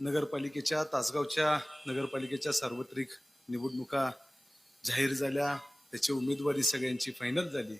नगरपालिकेच्या तासगावच्या नगरपालिकेच्या सार्वत्रिक निवडणुका जाहीर झाल्या. त्याची उमेदवारी सगळ्यांची फायनल झाली.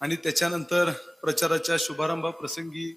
आणि त्याच्यानंतर प्रचाराच्या शुभारंभाप्रसंगी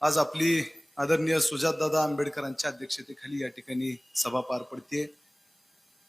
आज आपली आदरणीय सुजातदादा आंबेडकरांच्या अध्यक्षतेखाली या ठिकाणी सभा पार पडते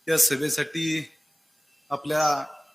या सभेसाठी आपल्या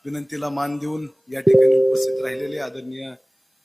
विनंतीला मान देऊन या ठिकाणी उपस्थित राहिलेले आदरणीय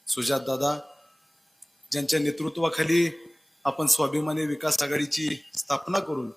सुजातदादा ज्यांच्या नेतृत्वाखाली आपण स्वाभिमानी विकास आघाडीची स्थापना करून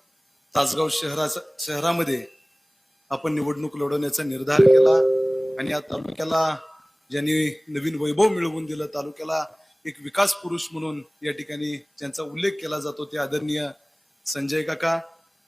तासगाव शहराचा शहरामध्ये आपण निवडणूक लढवण्याचा निर्धार केला आणि या तालुक्याला ज्यांनी नवीन वैभव मिळवून दिलं तालुक्याला एक विकास पुरुष म्हणून या ठिकाणी ज्यांचा उल्लेख केला जातो ते आदरणीय संजय काका.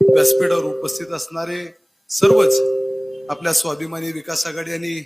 व्यासपीठावर उपस्थित असणारे सर्वच आपल्या स्वाभिमानी विकास आघाडी आणि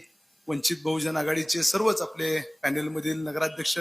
वंचित बहुजन आघाडीचे सर्वच आपले पॅनेलमधील नगराध्यक्ष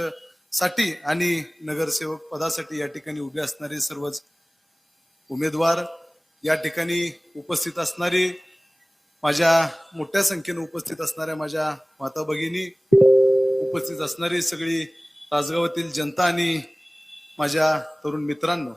साठी आणि नगरसेवक पदासाठी या ठिकाणी उभे असणारे सर्वच उमेदवार या ठिकाणी उपस्थित असणारे माझ्या मोठ्या संख्येने उपस्थित असणाऱ्या माझ्या माता भगिनी उपस्थित असणारी सगळी तासगावातील जनता आणि माझ्या तरुण मित्रांनो.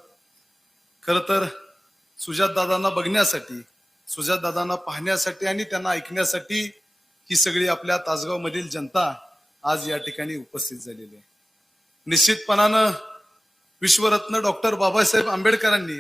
खर तर सुजात दादांना बघण्यासाठी सुजात दादांना पाहण्यासाठी आणि त्यांना ऐकण्यासाठी ही सगळी आपल्या तासगाव मधील जनता आज या ठिकाणी उपस्थित झालेली आहे. निश्चितपणानं विश्वरत्न डॉक्टर बाबासाहेब आंबेडकरांनी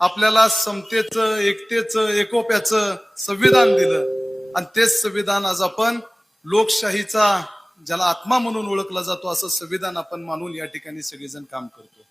आपल्याला समतेचं एकतेचं एकोप्याचं संविधान दिलं. आणि तेच संविधान आज आपण लोकशाहीचा ज्याला आत्मा म्हणून ओळखला जातो असं संविधान आपण मानून या ठिकाणी सगळेजण काम करतो.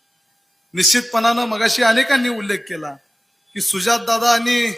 निश्चितपणानं मगाशी अनेकांनी उल्लेख केला की सुजात दादा आणि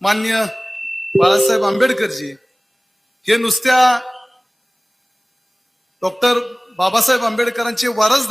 मान्य बाळासाहेब आंबेडकरजी हे नुसत्या डॉक्टर बाबासाहेब आंबेडकरांचे वारस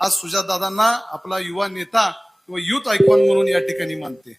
आज सुजात दादांना आपला युवा नेता किंवा युथ आयकॉन म्हणून या ठिकाणी मानते.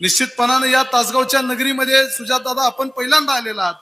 निश्चितपणानं या तासगावच्या नगरीमध्ये सुजात दादा आपण पहिल्यांदा आलेला आहात.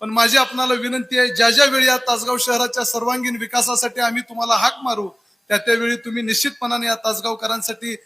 पण माझी आपणाला विनंती आहे ज्या ज्या वेळी या तासगाव शहराच्या सर्वांगीण विकासासाठी आम्ही तुम्हाला हाक मारू त्या त्यावेळी तुम्ही निश्चितपणाने या तासगावकरांसाठी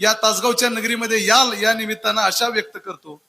या तासगावच्या नगरीमध्ये याल या निमित्तानं आशा व्यक्त करतो.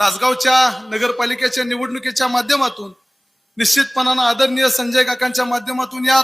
तासगावच्या नगरपालिकेच्या निवडणुकीच्या माध्यमातून निश्चितपणानं आदरणीय संजय काकांच्या माध्यमातून या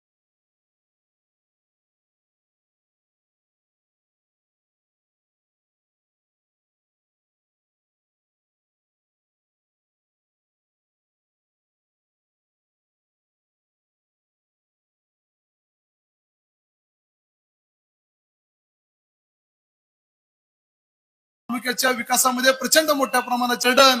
तालुक्याच्या विकासामध्ये प्रचंड मोठ्या प्रमाणात चढण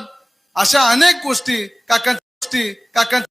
अशा अनेक गोष्टी काकांच्या गोष्टी काकांच्या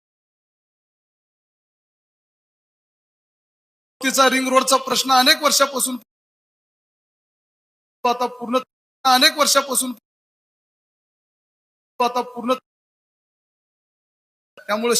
रिंग रोडचा प्रश्न अनेक वर्षापासून आता पूर्ण अनेक वर्षापासून आता पूर्ण त्यामुळे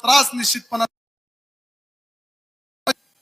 त्रास निश्चितपणा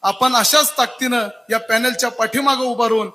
आपण अशाच ताकदीनं या पॅनलच्या पाठीमागं उभारून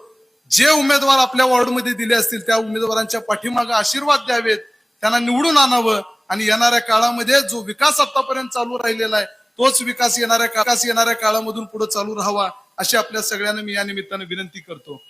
जे उमेदवार आपल्या वॉर्डमध्ये दिले असतील त्या उमेदवारांच्या पाठीमागं आशीर्वाद द्यावेत त्यांना निवडून आणावं आणि येणाऱ्या काळामध्ये जो विकास आतापर्यंत चालू राहिलेला आहे तोच विकास येणाऱ्या विकास येणाऱ्या काळामधून पुढे चालू राहावा अशी आपल्या सगळ्यांना मी या निमित्तानं विनंती करतो.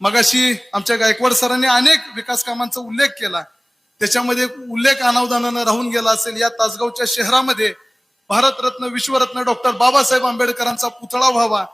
मगाशी आमच्या गायकवाड सरांनी अनेक विकास कामांचा उल्लेख केला. त्याच्यामध्ये उल्लेख अनावधानानं राहून गेला असेल या तासगावच्या शहरामध्ये भारतरत्न विश्वरत्न डॉक्टर बाबासाहेब आंबेडकरांचा पुतळा व्हावा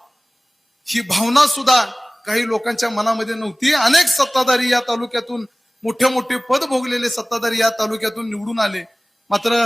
ही भावना सुद्धा काही लोकांच्या मनामध्ये नव्हती. अनेक सत्ताधारी या तालुक्यातून मोठे मोठे पद भोगलेले सत्ताधारी या तालुक्यातून निवडून आले. मात्र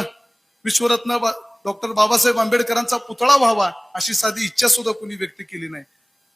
विश्वरत्न डॉक्टर बाबासाहेब आंबेडकरांचा पुतळा व्हावा अशी साधी इच्छा सुद्धा कुणी व्यक्त केली नाही.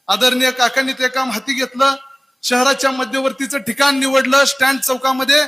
आदरणीय काकांनी ते काम हाती घेतलं शहराच्या मध्यवर्तीचं ठिकाण निवडलं स्टँड चौकामध्ये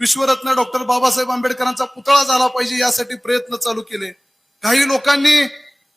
विश्वरत्न डॉक्टर बाबासाहेब आंबेडकरांचा पुतळा झाला पाहिजे यासाठी प्रयत्न चालू केले. काही लोकांनी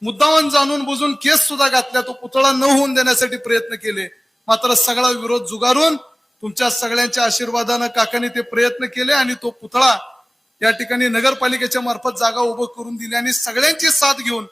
मुद्दामन जाणून बुजून केस सुद्धा घातल्या तो पुतळा न होऊन देण्यासाठी प्रयत्न केले. मात्र सगळा विरोध जुगारून तुमच्या सगळ्यांच्या आशीर्वादानं काकांनी ते प्रयत्न केले आणि तो पुतळा या ठिकाणी नगरपालिकेच्या मार्फत जागा उभं करून दिली आणि सगळ्यांची साथ घेऊन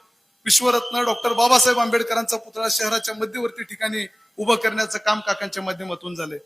विश्वरत्न डॉक्टर बाबासाहेब आंबेडकरांचा पुतळा शहराच्या मध्यवर्ती ठिकाणी उभं करण्याचं काम काकांच्या माध्यमातून झाले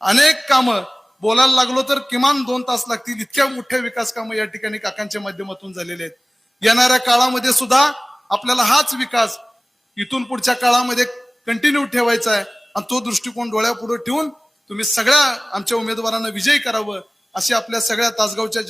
अनेक कामं बोलायला लागलो तर किमान दोन तास लागतील. इतक्या मोठ्या विकास कामं या ठिकाणी काकांच्या माध्यमातून झालेले आहेत. येणाऱ्या काळामध्ये सुद्धा आपल्याला हाच विकास इथून पुढच्या काळामध्ये कंटिन्यू ठेवायचा आहे. आणि तो दृष्टिकोन डोळ्यापुढे ठेवून तुम्ही सगळ्या आमच्या उमेदवारांना विजयी करावं अशी आपल्या सगळ्या तासगावच्या